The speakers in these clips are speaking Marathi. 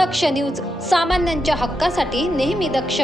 दक्ष न्यूज सामान्यांच्या हक्कासाठी नेहमी दक्ष.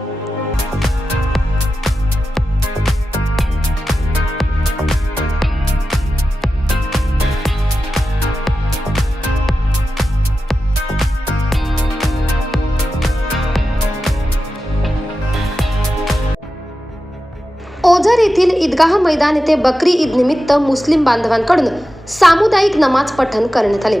ओझर येथील ईदगाह मैदान येथे बकरी ईद निमित्त मुस्लिम बांधवांकडून सामुदायिक नमाज पठण करण्यात आले.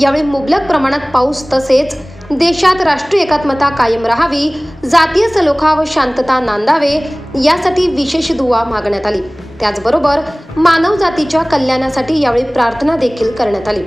यावेळी मुबलक प्रमाणात पाऊस तसेच देशात राष्ट्रीय एकात्मता कायम राहावी जातीय सलोखा व शांतता नांदावे यासाठी विशेष दुवा मागण्यात आली. त्याचबरोबर मानव जातीच्या कल्याणासाठी यावेळी प्रार्थना देखील करण्यात आली.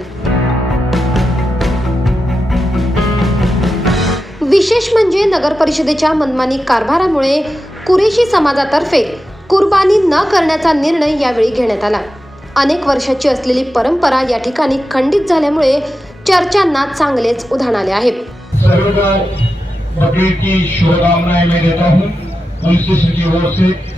विशेष म्हणजे नगर परिषदेच्या मनमानी कारभारामुळे कुरेशी समाजातर्फे कुर्बानी न करण्याचा निर्णय यावेळी घेण्यात आला. अनेक वर्षाची असलेली परंपरा या ठिकाणी खंडित झाल्यामुळे चर्चांना चांगलेच उधाण आले आहे.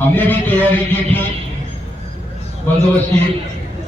हमने भी तैयारी की थी। बंदोबस्त की।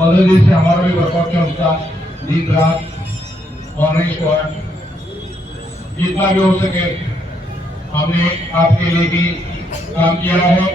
पंद्रह दिन से हमारा भी वर्कआउट दिन रात मॉर्निंग स्क्वाड जितना भी हो सके हमने आपके लिए भी काम किया है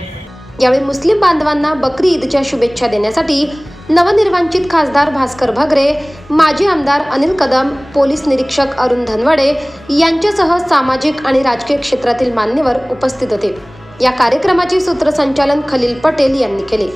यावेळी मुस्लिम बांधवांना बकरी ईदच्या शुभेच्छा देण्यासाठी नवनिर्वांचित खासदार भास्कर भगरे माजी आमदार अनिल कदम पोलीस निरीक्षक अरुण धनवडे यांच्यासह सामाजिक आणि राजकीय क्षेत्रातील मान्यवर उपस्थित होते. या कार्यक्रमाचे सूत्रसंचालन खलील पटेल यांनी केले.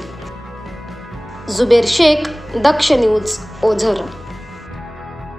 जुबेर शेख दक्ष न्यूज ओझर.